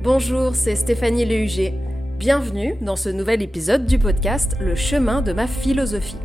Bonjour, c'est Stéphanie Lehuger. Bienvenue dans ce nouvel épisode du podcast Le chemin de ma philosophie.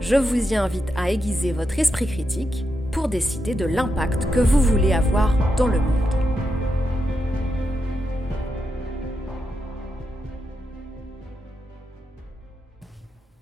Je vous y invite à aiguiser votre esprit critique pour décider de l'impact que vous voulez avoir dans le monde.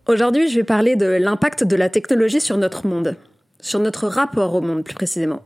Aujourd'hui, je vais parler de l'impact de la technologie sur notre monde, sur notre rapport au monde plus précisément.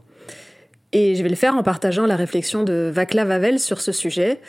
Et je vais le faire en partageant la réflexion de Vaclav Havel sur ce sujet.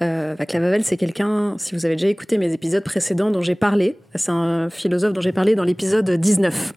Euh, Vaclav Havel, c'est quelqu'un, si vous avez déjà écouté mes épisodes précédents dont j'ai parlé, c'est un philosophe dont j'ai parlé dans l'épisode 19.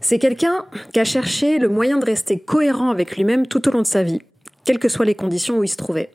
C'est quelqu'un qui a cherché le moyen de rester cohérent avec lui-même tout au long de sa vie, quelles que soient les conditions où il se trouvait.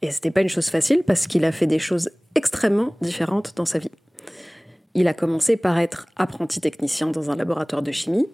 Et c'était pas une chose facile parce qu'il a fait des choses extrêmement différentes dans sa vie. Il a commencé par être apprenti technicien dans un laboratoire de chimie,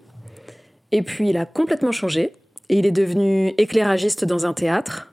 et puis il a complètement changé et il est devenu éclairagiste dans un théâtre.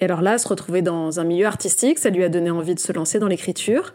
Et alors là, se retrouver dans un milieu artistique, ça lui a donné envie de se lancer dans l'écriture.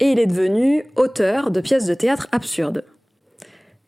Et il est devenu auteur de pièces de théâtre absurdes.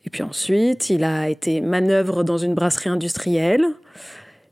Et puis ensuite, il a été manœuvre dans une brasserie industrielle.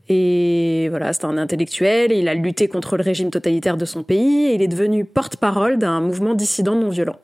Et voilà, c'était un intellectuel, il a lutté contre le régime totalitaire de son pays, et il est devenu porte-parole d'un mouvement dissident non violent.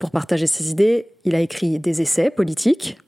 Pour partager ses idées, il a écrit des essais politiques,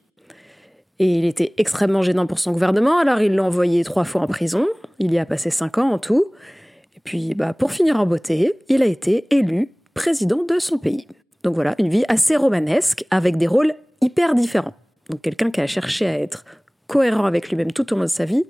et il était extrêmement gênant pour son gouvernement, alors il l'a envoyé trois fois en prison. Il y a passé cinq ans en tout. Et puis, bah, pour finir en beauté, il a été élu président de son pays. Donc voilà, une vie assez romanesque, avec des rôles hyper différents. Donc quelqu'un qui a cherché à être cohérent avec lui-même tout au long de sa vie,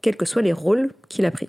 quels que soient les rôles qu'il a pris.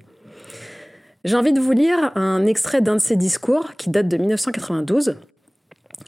J'ai envie de vous lire un extrait d'un de ses discours qui date de 1992.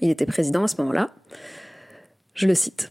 Il était président à ce moment-là. Je le cite.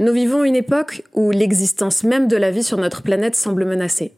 Nous vivons une époque où l'existence même de la vie sur notre planète semble menacée.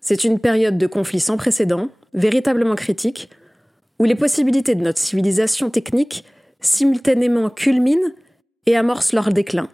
C'est une période de conflit sans précédent, véritablement critique, où les possibilités de notre civilisation technique simultanément culminent et amorcent leur déclin.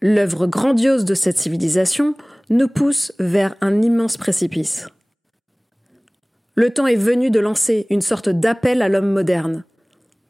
L'œuvre grandiose de cette civilisation nous pousse vers un immense précipice. Le temps est venu de lancer une sorte d'appel à l'homme moderne,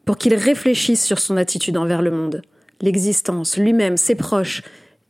pour qu'il réfléchisse sur son attitude envers le monde l'existence, lui-même, ses proches,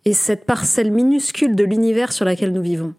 et cette parcelle minuscule de l'univers sur laquelle nous vivons.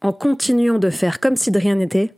En continuant de faire comme si de rien n'était,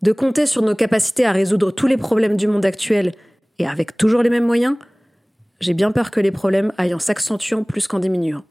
de compter sur nos capacités à résoudre tous les problèmes du monde actuel, et avec toujours les mêmes moyens, j'ai bien peur que les problèmes aillent en s'accentuant plus qu'en diminuant.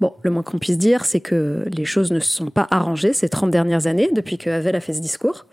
Bon, le moins qu'on puisse dire, c'est que les choses ne se sont pas arrangées ces 30 dernières années depuis que Havel a fait ce discours.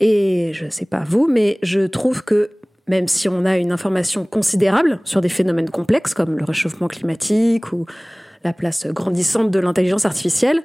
Et je sais pas vous, mais je trouve que même si on a une information considérable sur des phénomènes complexes comme le réchauffement climatique ou la place grandissante de l'intelligence artificielle,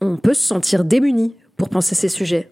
on peut se sentir démuni pour penser ces sujets.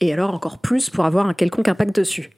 Et alors encore plus pour avoir un quelconque impact dessus.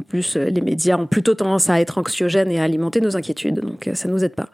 En plus, euh, les médias ont plutôt tendance à être anxiogènes et à alimenter nos inquiétudes, donc euh, ça ne nous aide pas.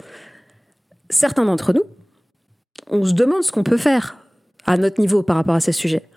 Certains d'entre nous, on se demande ce qu'on peut faire à notre niveau par rapport à ces sujets.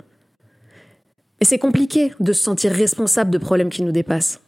Et c'est compliqué de se sentir responsable de problèmes qui nous dépassent.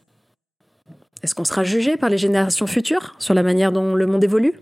Est-ce qu'on sera jugé par les générations futures sur la manière dont le monde évolue?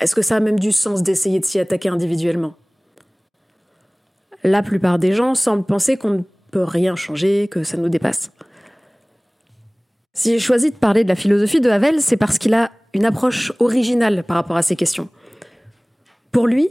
Est-ce que ça a même du sens d'essayer de s'y attaquer individuellement? La plupart des gens semblent penser qu'on ne peut rien changer, que ça nous dépasse. Si j'ai choisi de parler de la philosophie de Havel, c'est parce qu'il a une approche originale par rapport à ces questions. Pour lui,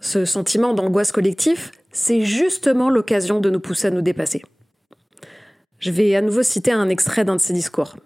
ce sentiment d'angoisse collective, c'est justement l'occasion de nous pousser à nous dépasser. Je vais à nouveau citer un extrait d'un de ses discours.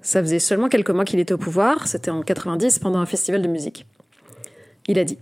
Ça faisait seulement quelques mois qu'il était au pouvoir, c'était en 90 pendant un festival de musique. Il a dit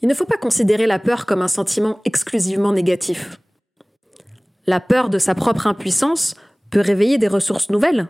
Il ne faut pas considérer la peur comme un sentiment exclusivement négatif. La peur de sa propre impuissance peut réveiller des ressources nouvelles.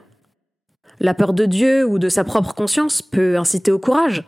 La peur de Dieu ou de sa propre conscience peut inciter au courage.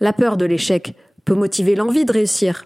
La peur de l'échec peut motiver l'envie de réussir.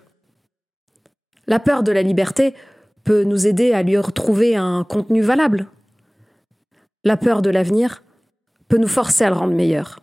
La peur de la liberté peut nous aider à lui retrouver un contenu valable. La peur de l'avenir peut nous forcer à le rendre meilleur.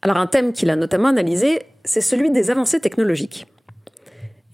Alors un thème qu'il a notamment analysé, c'est celui des avancées technologiques.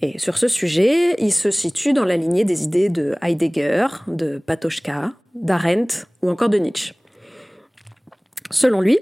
Et sur ce sujet, il se situe dans la lignée des idées de Heidegger, de Patochka, d'Arendt ou encore de Nietzsche. Selon lui,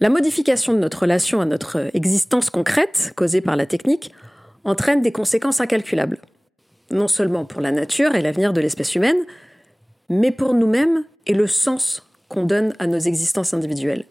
la modification de notre relation à notre existence concrète, causée par la technique, entraîne des conséquences incalculables. Non seulement pour la nature et l'avenir de l'espèce humaine, mais pour nous-mêmes et le sens qu'on donne à nos existences individuelles.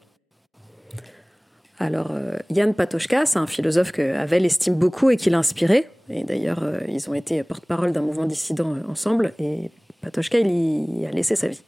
Alors, Yann euh, Patochka, c'est un philosophe que Havel estime beaucoup et qui l'a inspiré. Et d'ailleurs, euh, ils ont été porte-parole d'un mouvement dissident euh, ensemble. Et Patochka, il y a laissé sa vie.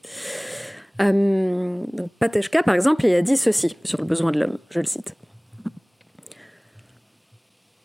Patochka, par exemple, il a dit ceci sur le besoin de l'homme. Je le cite.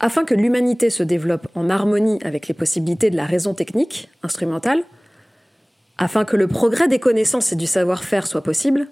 Afin que l'humanité se développe en harmonie avec les possibilités de la raison technique, instrumentale, afin que le progrès des connaissances et du savoir-faire soit possible,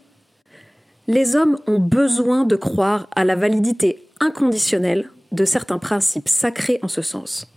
les hommes ont besoin de croire à la validité inconditionnelle de certains principes sacrés en ce sens,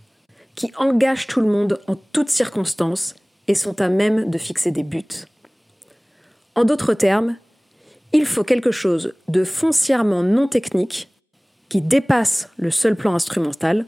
qui engagent tout le monde en toutes circonstances et sont à même de fixer des buts. En d'autres termes, il faut quelque chose de foncièrement non technique dépasse le seul plan instrumental.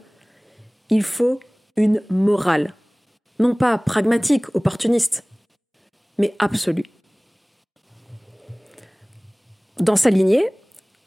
Il faut une morale, non pas pragmatique, opportuniste, mais absolue. Dans sa lignée,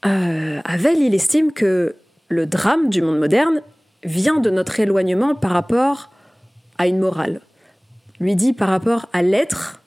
euh, il estime que le drame du monde moderne vient de notre éloignement par rapport à une morale. Lui dit par rapport à l'être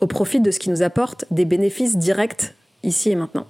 au profit de ce qui nous apporte des bénéfices directs ici et maintenant.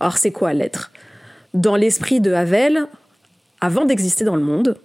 Or, c'est quoi l'être? Dans l'esprit de Havel, avant d'exister dans le monde,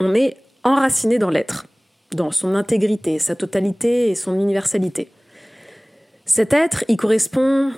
on est enraciné dans l'être, dans son intégrité, sa totalité et son universalité. Cet être, il correspond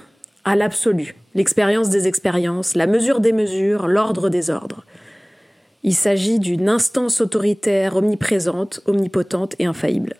à l'absolu, l'expérience des expériences, la mesure des mesures, l'ordre des ordres. Il s'agit d'une instance autoritaire omniprésente, omnipotente et infaillible.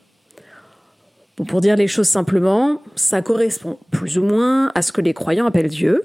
pour dire les choses simplement, ça correspond plus ou moins à ce que les croyants appellent Dieu.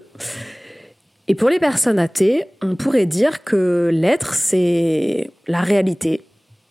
Et pour les personnes athées, on pourrait dire que l'être, c'est la réalité,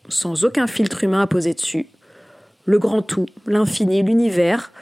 sans aucun filtre humain à poser dessus. Le grand tout, l'infini, l'univers,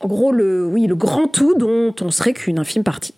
en gros, le, oui, le grand tout dont on serait qu'une infime partie.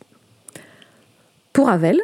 Pour Havel,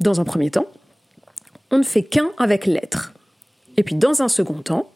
dans un premier temps, on ne fait qu'un avec l'être. Et puis dans un second temps,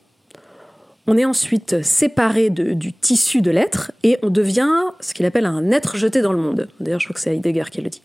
on est ensuite séparé du tissu de l'être et on devient ce qu'il appelle un être jeté dans le monde. D'ailleurs, je crois que c'est Heidegger qui le dit.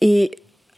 Et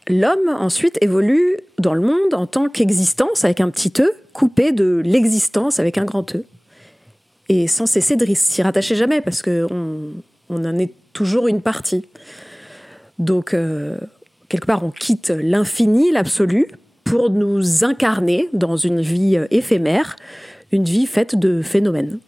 l'homme ensuite évolue dans le monde en tant qu'existence avec un petit e coupé de l'existence avec un grand e et sans cesser de s'y rattacher jamais parce qu'on on en est toujours une partie. Donc, euh, quelque part, on quitte l'infini, l'absolu, pour nous incarner dans une vie euh, éphémère, une vie faite de phénomènes.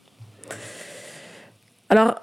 Alors,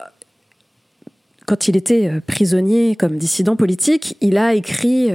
quand il était euh, prisonnier comme dissident politique, il a écrit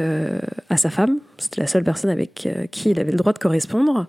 à sa femme, c'était la seule personne avec qui il avait le droit de correspondre,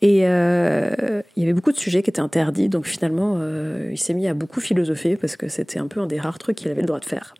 et euh, il y avait beaucoup de sujets qui étaient interdits, donc finalement, euh, il s'est mis à beaucoup philosopher parce que c'était un peu un des rares trucs qu'il avait le droit de faire.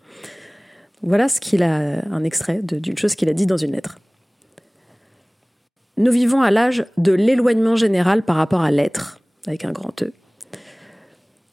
Voilà ce qu'il a, un extrait d'une chose qu'il a dit dans une lettre. Nous vivons à l'âge de l'éloignement général par rapport à l'être, avec un grand E.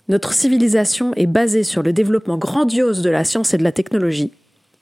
Notre civilisation est basée sur le développement grandiose de la science et de la technologie,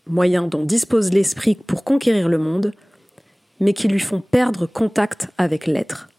moyens dont dispose l'esprit pour conquérir le monde, mais qui lui font perdre contact avec l'être.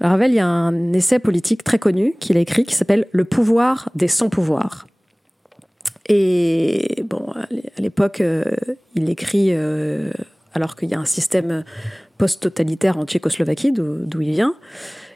Ravel, il y a un essai politique très connu qu'il a écrit qui s'appelle Le pouvoir des sans-pouvoirs. Et bon, à l'époque, euh, il écrit euh, alors qu'il y a un système post-totalitaire en Tchécoslovaquie, d'où il vient.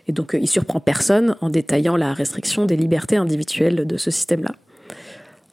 Et donc, il surprend personne en détaillant la restriction des libertés individuelles de ce système-là.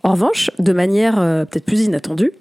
En revanche, de manière euh, peut-être plus inattendue,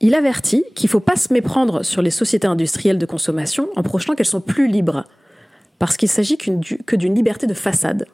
il avertit qu'il ne faut pas se méprendre sur les sociétés industrielles de consommation en projetant qu'elles sont plus libres parce qu'il s'agit que d'une liberté de façade.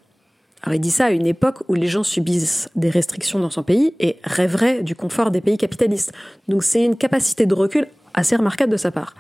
Alors il dit ça à une époque où les gens subissent des restrictions dans son pays et rêveraient du confort des pays capitalistes. Donc c'est une capacité de recul assez remarquable de sa part.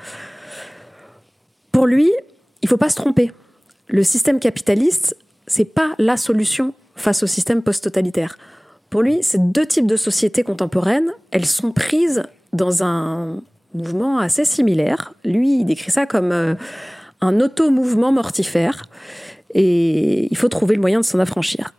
Pour lui, il ne faut pas se tromper. Le système capitaliste, c'est pas la solution face au système post-totalitaire. Pour lui, ces deux types de sociétés contemporaines, elles sont prises dans un mouvement assez similaire. Lui, il décrit ça comme euh, un auto-mouvement mortifère et il faut trouver le moyen de s'en affranchir.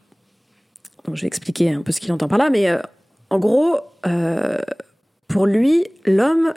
Donc, je vais expliquer un peu ce qu'il entend par là, mais euh, en gros, euh, pour lui, l'homme,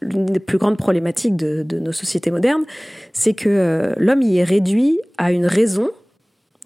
l'une des plus grandes problématiques de, nos sociétés modernes, c'est que euh, l'homme y est réduit à une raison,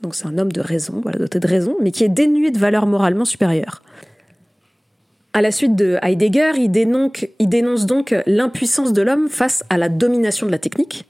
donc c'est un homme de raison, voilà, doté de raison, mais qui est dénué de valeur moralement supérieure. À la suite de Heidegger, il dénonce donc l'impuissance de l'homme face à la domination de la technique,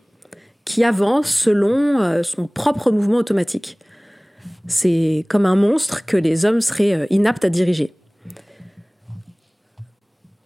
qui avance selon euh, son propre mouvement automatique. C'est comme un monstre que les hommes seraient euh, inaptes à diriger.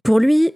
Pour lui,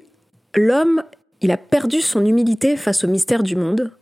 l'homme, il a perdu son humilité face au mystère du monde,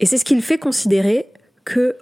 et c'est ce qui le fait considérer que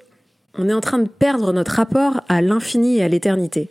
on est en train de perdre notre rapport à l'infini et à l'éternité.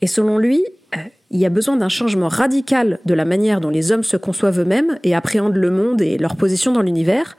Et selon lui, euh, il y a besoin d'un changement radical de la manière dont les hommes se conçoivent eux-mêmes et appréhendent le monde et leur position dans l'univers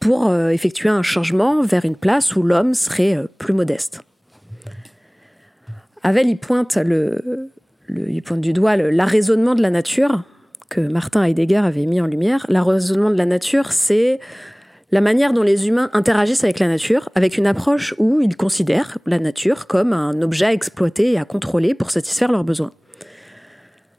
pour euh, effectuer un changement vers une place où l'homme serait euh, plus modeste. Havel y pointe, le, il pointe du doigt l'arraisonnement de la nature que Martin Heidegger avait mis en lumière. L'arraisonnement de la nature, c'est la manière dont les humains interagissent avec la nature, avec une approche où ils considèrent la nature comme un objet à exploiter et à contrôler pour satisfaire leurs besoins.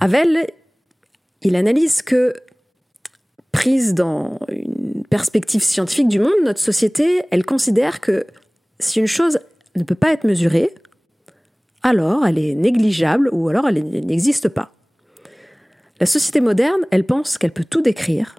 Havel, il analyse que, prise dans une perspective scientifique du monde, notre société, elle considère que si une chose ne peut pas être mesurée, alors elle est négligeable ou alors elle n'existe pas. La société moderne, elle pense qu'elle peut tout décrire,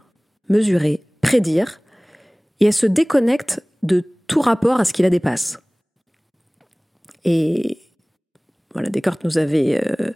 mesurer, prédire, et elle se déconnecte de tout rapport à ce qui la dépasse. Et voilà, Descartes nous avait euh,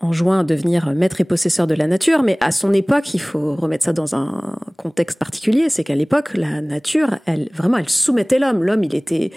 enjoint à devenir maître et possesseur de la nature, mais à son époque, il faut remettre ça dans un contexte particulier, c'est qu'à l'époque, la nature, elle vraiment, elle soumettait l'homme. L'homme, il était,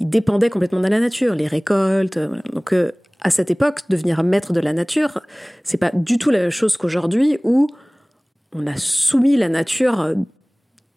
dépendait complètement de la nature, les récoltes. Donc, euh, à cette époque, devenir maître de la nature, c'est pas du tout la même chose qu'aujourd'hui où on a soumis la nature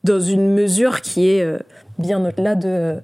dans une mesure qui est euh, bien au-delà de euh,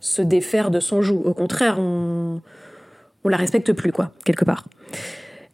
se défaire de son joug. Au contraire, on, on la respecte plus, quoi, quelque part.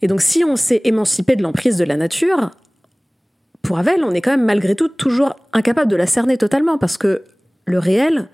Et donc, si on s'est émancipé de l'emprise de la nature, pour Havel, on est quand même malgré tout toujours incapable de la cerner totalement, parce que le réel,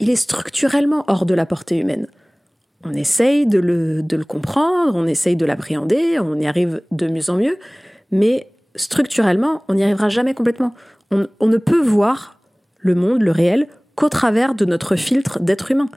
il est structurellement hors de la portée humaine. On essaye de le, comprendre, on essaye de l'appréhender, on y arrive de mieux en mieux, mais structurellement, on n'y arrivera jamais complètement on, ne peut voir le monde, le réel, qu'au travers de notre filtre d'être humain.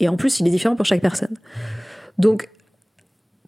Et en plus, il est différent pour chaque personne. Donc,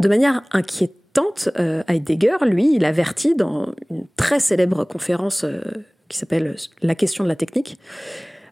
de manière inquiétante, euh, Heidegger, lui, il avertit dans une très célèbre conférence euh, qui s'appelle La question de la technique.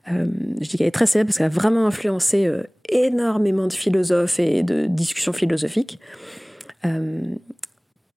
Euh, je dis qu'elle est très célèbre parce qu'elle a vraiment influencé énormément de philosophes et de discussions philosophiques.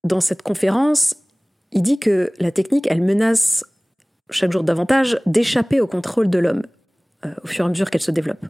dans cette conférence, il dit que la technique, elle menace chaque jour davantage d'échapper au contrôle de l'homme euh, au fur et à mesure qu'elle se développe.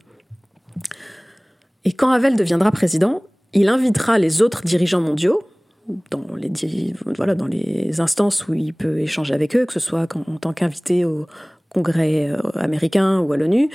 Et quand Havel deviendra président, il invitera les autres dirigeants mondiaux dans les instances où il peut échanger avec eux, que ce soit en tant qu'invité au Congrès euh, américain ou à l'ONU,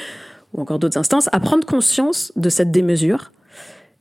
ou encore d'autres instances, à prendre conscience de cette démesure.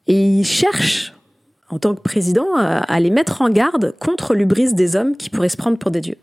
Et il cherche, en tant que président, à les mettre en garde contre l'ubris des hommes qui pourraient se prendre pour des dieux.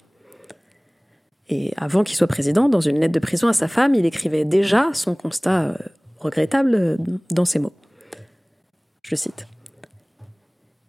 Et avant qu'il soit président, dans une lettre de prison à sa femme, il écrivait déjà son constat euh, regrettable euh, dans ces mots. Je cite.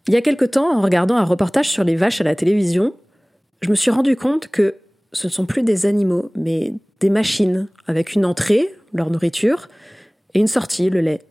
Il y a quelque temps, en regardant un reportage sur les vaches à la télévision, je me suis rendu compte que ce ne sont plus des animaux, mais des machines, avec une entrée, leur nourriture, et une sortie, le lait.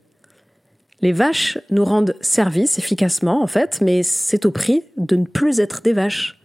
Les vaches nous rendent service efficacement, en fait, mais c'est au prix de ne plus être des vaches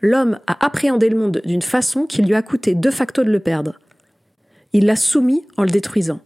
l'homme a appréhendé le monde d'une façon qui lui a coûté de facto de le perdre. Il l'a soumis en le détruisant.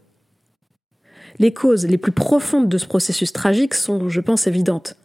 Les causes les plus profondes de ce processus tragique sont, je pense, évidentes.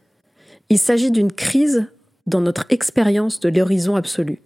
Il s'agit d'une crise dans notre expérience de l'horizon absolu.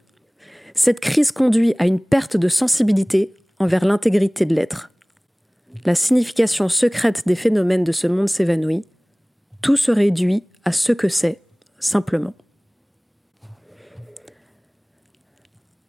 Cette crise conduit à une perte de sensibilité envers l'intégrité de l'être. La signification secrète des phénomènes de ce monde s'évanouit. Tout se réduit à ce que c'est, simplement.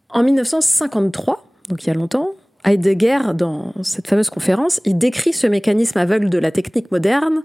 En 1953, donc il y a longtemps, Heidegger, dans cette fameuse conférence, il décrit ce mécanisme aveugle de la technique moderne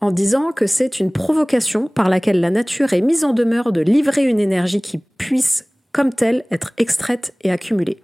en disant que c'est une provocation par laquelle la nature est mise en demeure de livrer une énergie qui puisse, comme telle, être extraite et accumulée.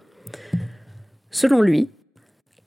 Selon lui,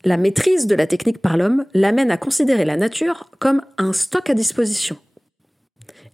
la maîtrise de la technique par l'homme l'amène à considérer la nature comme un stock à disposition.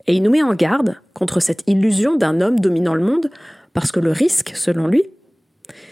Et il nous met en garde contre cette illusion d'un homme dominant le monde, parce que le risque, selon lui,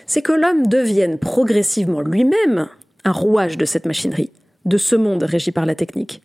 c'est que l'homme devienne progressivement lui-même un rouage de cette machinerie, de ce monde régi par la technique.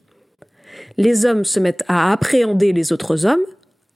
Les hommes se mettent à appréhender les autres hommes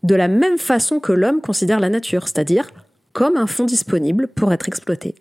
de la même façon que l'homme considère la nature, c'est-à-dire comme un fonds disponible pour être exploité.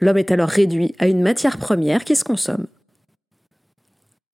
L'homme est alors réduit à une matière première qui se consomme.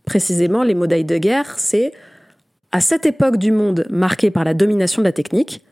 Précisément, les mots guerre, c'est à cette époque du monde marquée par la domination de la technique,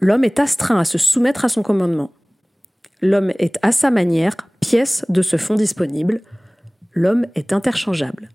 l'homme est astreint à se soumettre à son commandement. L'homme est à sa manière pièce de ce fonds disponible. L'homme est interchangeable.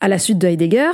À la suite de Heidegger,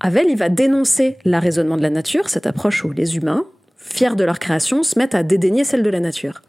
Havel il va dénoncer l'arraisonnement de la nature, cette approche où les humains, fiers de leur création, se mettent à dédaigner celle de la nature.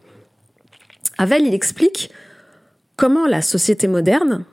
Havel explique comment la société moderne,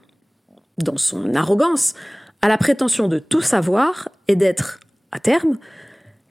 dans son arrogance, a la prétention de tout savoir et d'être, à terme,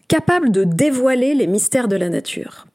capable de dévoiler les mystères de la nature.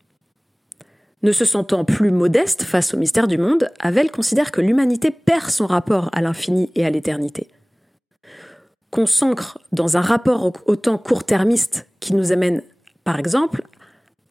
Ne se sentant plus modeste face aux mystères du monde, Havel considère que l'humanité perd son rapport à l'infini et à l'éternité. Qu'on s'ancre dans un rapport au temps court-termiste qui nous amène, par exemple,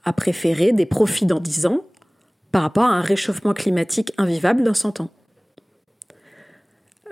à préférer des profits dans dix ans par rapport à un réchauffement climatique invivable dans 100 ans.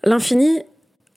L'infini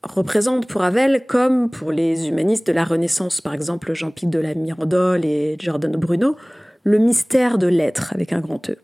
représente pour Havel, comme pour les humanistes de la Renaissance, par exemple Jean-Pic de la Mirandole et Giordano Bruno, le mystère de l'être avec un grand E,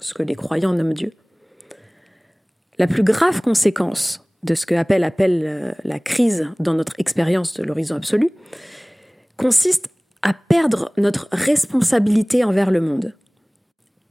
ce que les croyants nomment Dieu. La plus grave conséquence de ce que Appel appelle euh, la crise dans notre expérience de l'horizon absolu consiste à perdre notre responsabilité envers le monde.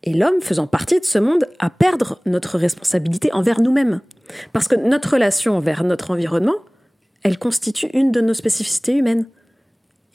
Et l'homme, faisant partie de ce monde, à perdre notre responsabilité envers nous-mêmes. Parce que notre relation envers notre environnement, elle constitue une de nos spécificités humaines.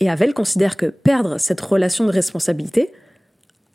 Et Havel considère que perdre cette relation de responsabilité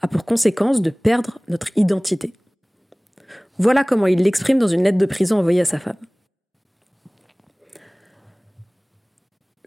a pour conséquence de perdre notre identité. Voilà comment il l'exprime dans une lettre de prison envoyée à sa femme.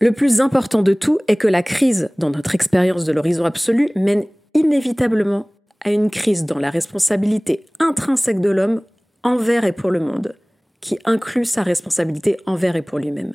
Le plus important de tout est que la crise dans notre expérience de l'horizon absolu mène inévitablement à une crise dans la responsabilité intrinsèque de l'homme envers et pour le monde, qui inclut sa responsabilité envers et pour lui-même.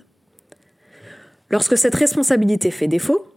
Lorsque cette responsabilité fait défaut,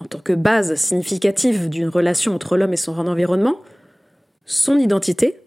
en tant que base significative d'une relation entre l'homme et son environnement, son identité,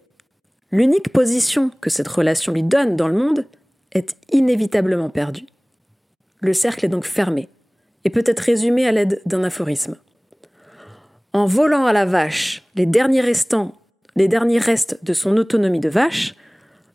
l'unique position que cette relation lui donne dans le monde, est inévitablement perdue. Le cercle est donc fermé et peut être résumé à l'aide d'un aphorisme. En volant à la vache les derniers restants, les derniers restes de son autonomie de vache,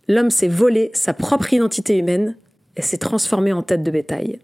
l'homme s'est volé sa propre identité humaine et s'est transformé en tête de bétail.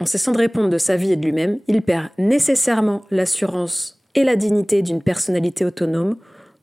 En cessant de répondre de sa vie et de lui-même, il perd nécessairement l'assurance et la dignité d'une personnalité autonome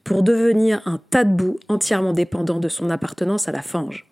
pour devenir un tas de boue entièrement dépendant de son appartenance à la fange.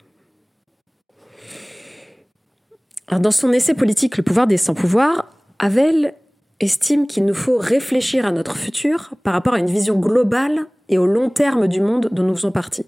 Dans son essai politique Le pouvoir des sans-pouvoirs, Havel estime qu'il nous faut réfléchir à notre futur par rapport à une vision globale et au long terme du monde dont nous faisons partie.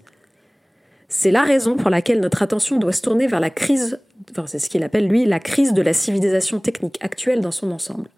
C'est la raison pour laquelle notre attention doit se tourner vers la crise, enfin c'est ce qu'il appelle lui la crise de la civilisation technique actuelle dans son ensemble.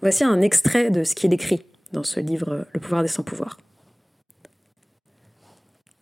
Voici un extrait de ce qu'il écrit dans ce livre Le pouvoir des sans-pouvoirs.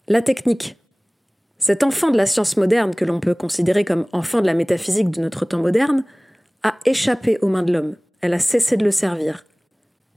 La technique, cet enfant de la science moderne que l'on peut considérer comme enfant de la métaphysique de notre temps moderne, a échappé aux mains de l'homme elle a cessé de le servir.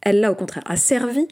Elle l'a au contraire asservi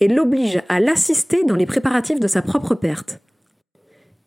et l'oblige à l'assister dans les préparatifs de sa propre perte.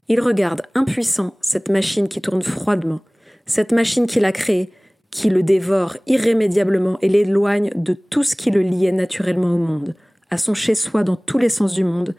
Il regarde impuissant cette machine qui tourne froidement, cette machine qu'il a créée, qui le dévore irrémédiablement et l'éloigne de tout ce qui le liait naturellement au monde, à son chez-soi dans tous les sens du monde,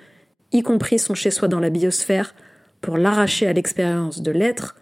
y compris son chez-soi dans la biosphère, pour l'arracher à l'expérience de l'être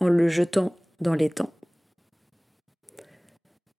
en le jetant dans les temps.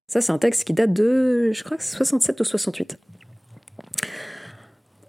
Ça, c'est un texte qui date de, je crois que c'est 67 ou 68.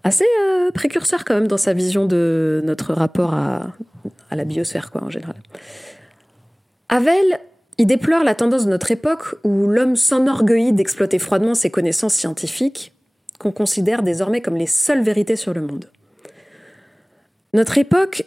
Assez euh, précurseur quand même dans sa vision de notre rapport à, la biosphère, quoi, en général. Havel, il déplore la tendance de notre époque où l'homme s'enorgueillit d'exploiter froidement ses connaissances scientifiques, qu'on considère désormais comme les seules vérités sur le monde. Notre époque,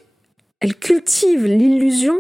elle cultive l'illusion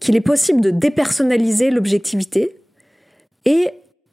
qu'il est possible de dépersonnaliser l'objectivité et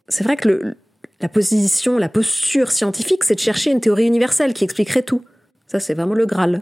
c'est vrai que la position, la posture scientifique, c'est de chercher une théorie universelle qui expliquerait tout. Ça, c'est vraiment le Graal.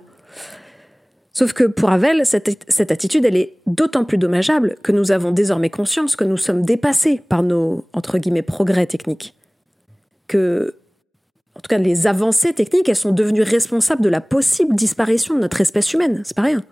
Sauf que pour Havel, cette, attitude, elle est d'autant plus dommageable que nous avons désormais conscience que nous sommes dépassés par nos, entre guillemets, progrès techniques. Que, en tout cas, les avancées techniques, elles sont devenues responsables de la possible disparition de notre espèce humaine. C'est pas rien.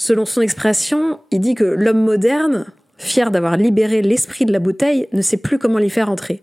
Selon son expression, il dit que l'homme moderne, fier d'avoir libéré l'esprit de la bouteille, ne sait plus comment l'y faire entrer.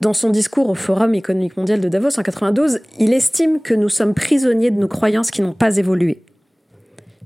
Dans son discours au Forum économique mondial de Davos en 92, il estime que nous sommes prisonniers de nos croyances qui n'ont pas évolué.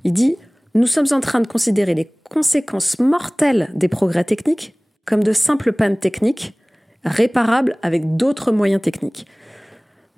Il dit Nous sommes en train de considérer les conséquences mortelles des progrès techniques comme de simples pannes techniques, réparables avec d'autres moyens techniques.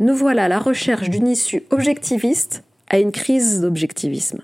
Nous voilà à la recherche d'une issue objectiviste à une crise d'objectivisme.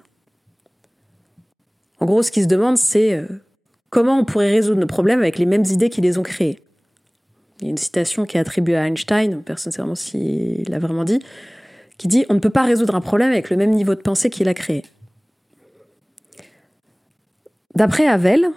En gros, ce qu'il se demande, c'est euh, comment on pourrait résoudre nos problèmes avec les mêmes idées qui les ont créés. Il y a une citation qui est attribuée à Einstein, personne ne sait vraiment s'il l'a vraiment dit, qui dit On ne peut pas résoudre un problème avec le même niveau de pensée qu'il a créé. D'après Havel,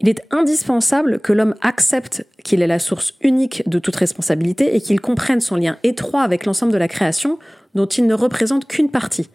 il est indispensable que l'homme accepte qu'il est la source unique de toute responsabilité et qu'il comprenne son lien étroit avec l'ensemble de la création dont il ne représente qu'une partie.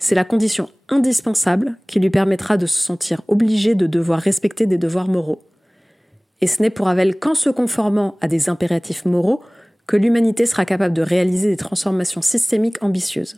C'est la condition indispensable qui lui permettra de se sentir obligé de devoir respecter des devoirs moraux. Et ce n'est pour Havel qu'en se conformant à des impératifs moraux que l'humanité sera capable de réaliser des transformations systémiques ambitieuses.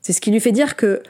C'est ce qui lui fait dire que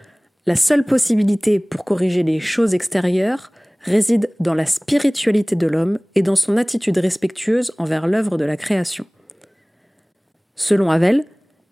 la seule possibilité pour corriger les choses extérieures réside dans la spiritualité de l'homme et dans son attitude respectueuse envers l'œuvre de la création. Selon Havel,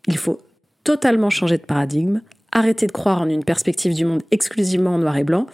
il faut totalement changer de paradigme, arrêter de croire en une perspective du monde exclusivement en noir et blanc,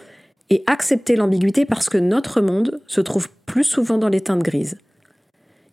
et accepter l'ambiguïté parce que notre monde se trouve plus souvent dans les teintes grises.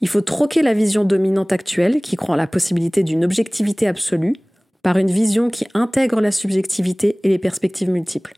Il faut troquer la vision dominante actuelle qui croit en la possibilité d'une objectivité absolue par une vision qui intègre la subjectivité et les perspectives multiples.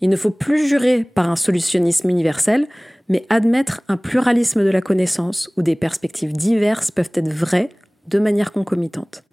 Il ne faut plus jurer par un solutionnisme universel, mais admettre un pluralisme de la connaissance où des perspectives diverses peuvent être vraies de manière concomitante.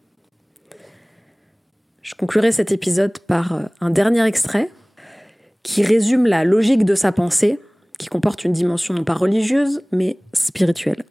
Je conclurai cet épisode par euh, un dernier extrait qui résume la logique de sa pensée, qui comporte une dimension non pas religieuse, mais spirituelle.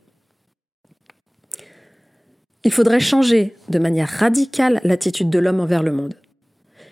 Il faudrait changer de manière radicale l'attitude de l'homme envers le monde.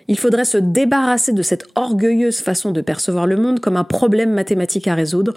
Il faudrait se débarrasser de cette orgueilleuse façon de percevoir le monde comme un problème mathématique à résoudre,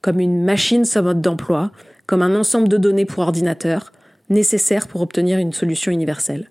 comme une machine sans mode d'emploi, comme un ensemble de données pour ordinateur, nécessaires pour obtenir une solution universelle.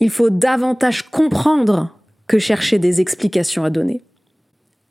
Il faut davantage comprendre que chercher des explications à donner.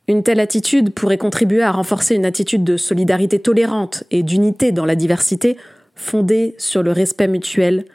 Une telle attitude pourrait contribuer à renforcer une attitude de solidarité tolérante et d'unité dans la diversité, fondée sur le respect mutuel,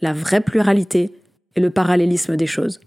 la vraie pluralité et le parallélisme des choses.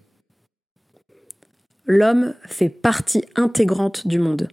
L'homme fait partie intégrante du monde,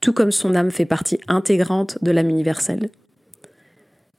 tout comme son âme fait partie intégrante de l'âme universelle.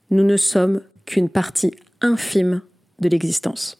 Nous ne sommes qu'une partie infime de l'existence.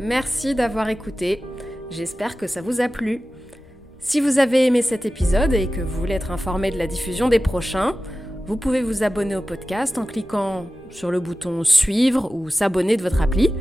Merci d'avoir écouté. J'espère que ça vous a plu. Si vous avez aimé cet épisode et que vous voulez être informé de la diffusion des prochains, vous pouvez vous abonner au podcast en cliquant sur le bouton suivre ou s'abonner de votre appli.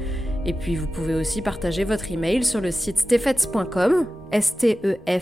Et puis vous pouvez aussi partager votre email sur le site stefets.com, s e e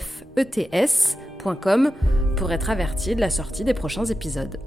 pour être averti de la sortie des prochains épisodes.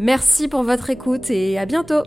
Merci pour votre écoute et à bientôt